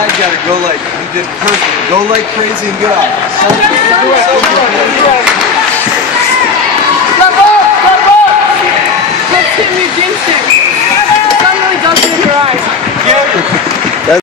bag, gotta go like, you did perfect. Go like crazy and get out. Start, start, start,